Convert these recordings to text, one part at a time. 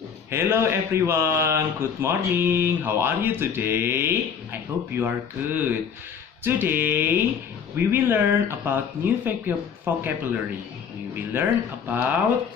Hello everyone, good morning. How are you today? I hope you are good. Today we will learn about new vocab- vocabulary. We will learn about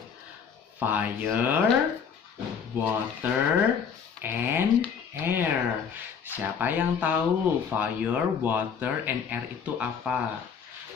fire, water, and air. Siapa yang tahu fire, water, and air itu apa?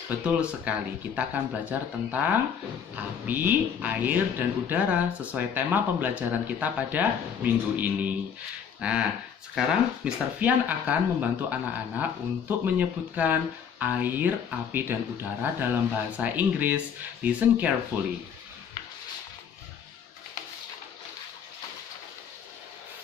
Betul sekali, kita akan belajar tentang api, air, dan udara sesuai tema pembelajaran kita pada minggu ini. Nah, sekarang Mr. Fian akan membantu anak-anak untuk menyebutkan air, api, dan udara dalam bahasa Inggris. Listen carefully.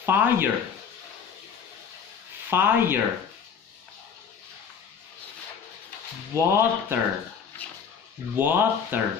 Fire. Fire. Water, water,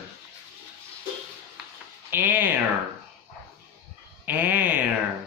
air, air.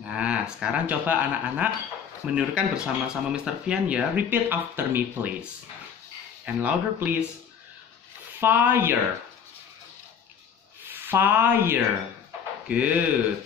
Nah, sekarang coba anak-anak menirukan bersama-sama Mr. Fian ya. Repeat after me please. And louder please. Fire. Fire. Good.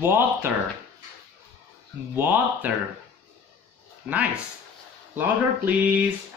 Water. Water. Nice. Louder please.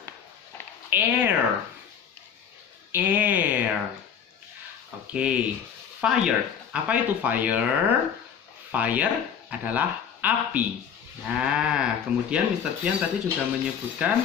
Air. Air. Oke, okay. fire. Apa itu fire? Fire adalah api. Nah, kemudian Mr. Tian tadi juga menyebutkan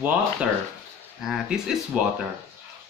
water. Nah, this is water.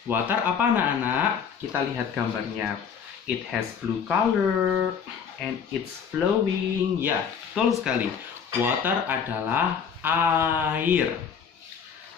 Water apa anak-anak? Kita lihat gambarnya. It has blue color and it's flowing. Ya, betul sekali. Water adalah air.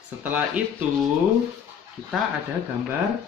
Setelah itu, kita ada gambar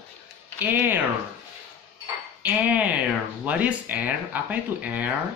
air. Air. What is air? Apa itu air?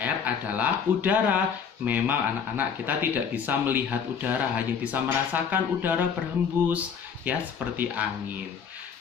Air adalah udara. Memang anak-anak kita tidak bisa melihat udara, hanya bisa merasakan udara berhembus, ya seperti angin.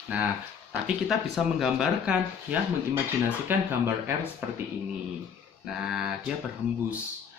Nah, tapi kita bisa menggambarkan, ya mengimajinasikan gambar air seperti ini. Nah, dia berhembus.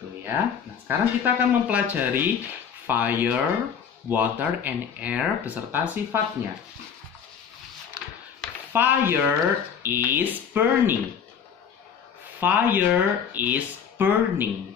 Tuh ya. Nah, sekarang kita akan mempelajari fire, water, and air beserta sifatnya. Fire is burning. Fire is burning.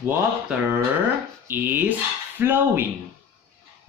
Water is flowing.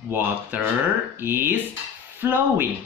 Water is flowing.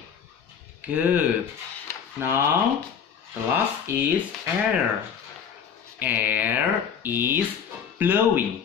Good. Now the last is air. Air is blowing.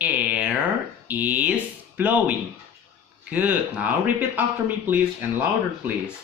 Air is blowing. Good. Now repeat after me, please, and louder, please.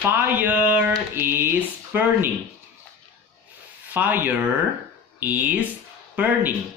Fire is burning. Fire is burning.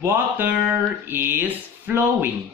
Water is flowing.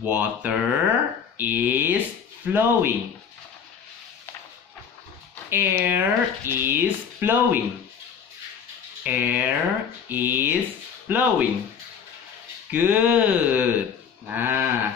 Water is flowing. Air is blowing. Air is blowing. Good. Nah,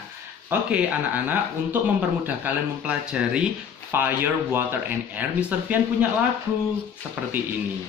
oke okay, anak-anak, untuk mempermudah kalian mempelajari fire, water, and air, Mr. Fian punya lagu seperti ini.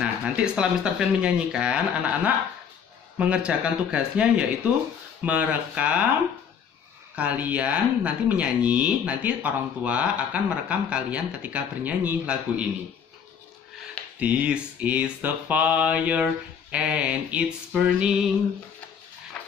Nah, nanti setelah Mr. Fian menyanyikan, anak-anak mengerjakan tugasnya yaitu merekam kalian nanti menyanyi, nanti orang tua akan merekam kalian ketika bernyanyi lagu ini. This is the fire and it's burning.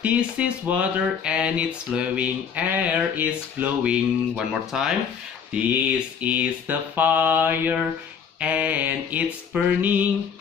This is water and it's flowing, air is flowing. One more time. This is the fire and it's burning.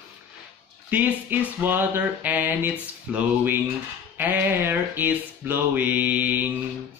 This is water and it's flowing, air is blowing.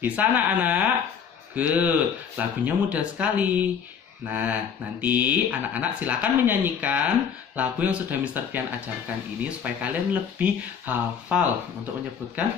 Bisa anak-anak? Good. Lagunya mudah sekali. Nah, nanti anak-anak silakan menyanyikan lagu yang sudah Mr. Pian ajarkan ini supaya kalian lebih hafal untuk menyebutkan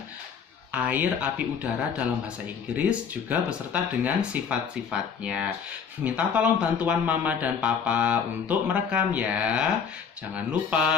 air, api, udara dalam bahasa Inggris juga beserta dengan sifat-sifatnya. Minta tolong bantuan mama dan papa untuk merekam ya. Jangan lupa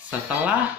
setelah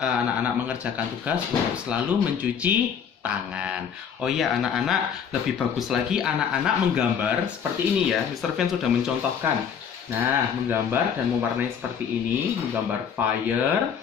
eh, anak-anak uh, mengerjakan tugas untuk selalu mencuci tangan. Oh iya anak-anak lebih bagus lagi anak-anak menggambar seperti ini ya. Mr. Van sudah mencontohkan. Nah, menggambar dan mewarnai seperti ini, menggambar fire,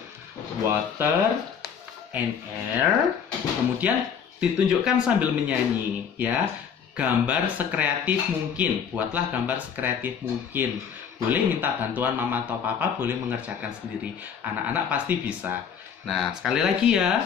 water, and air. Kemudian ditunjukkan sambil menyanyi ya. Gambar sekreatif mungkin. Buatlah gambar sekreatif mungkin. Boleh minta bantuan mama atau papa, boleh mengerjakan sendiri. Anak-anak pasti bisa. Nah, sekali lagi ya.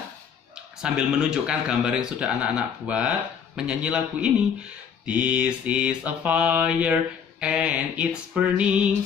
Sambil menunjukkan gambar yang sudah anak-anak buat, menyanyi lagu ini. This is a fire and it's burning.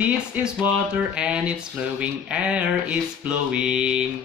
This is water and it's flowing, air is blowing.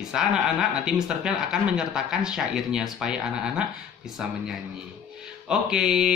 Bisa anak-anak, nanti Mr. Bell akan menyertakan syairnya supaya anak-anak bisa menyanyi. Oke, okay.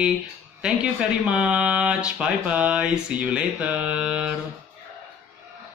thank you very much. Bye-bye. See you later.